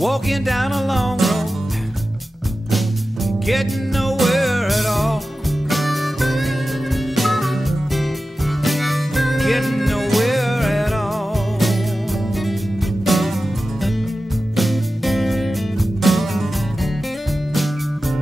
Walking down a long road, getting nowhere at all. Getting nowhere at all.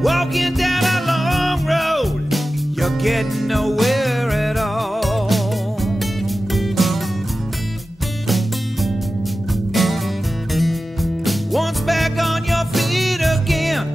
Walking down a long road, you're getting nowhere Once back on your feet again,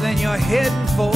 then you're heading for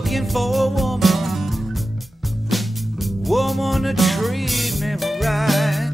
looking for a woman, woman to treat me right,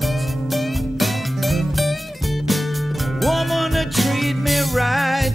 woman to treat me right.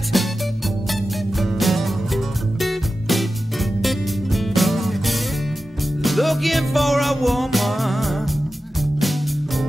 Looking for a woman,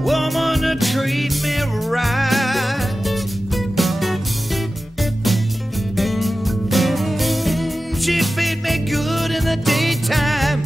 woman to treat me right. Daytime,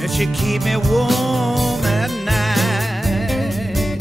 and she keep me warm at night.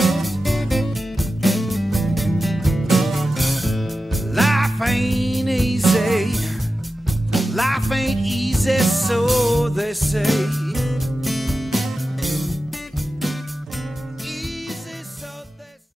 Life ain't easy, life ain't easy, so they say.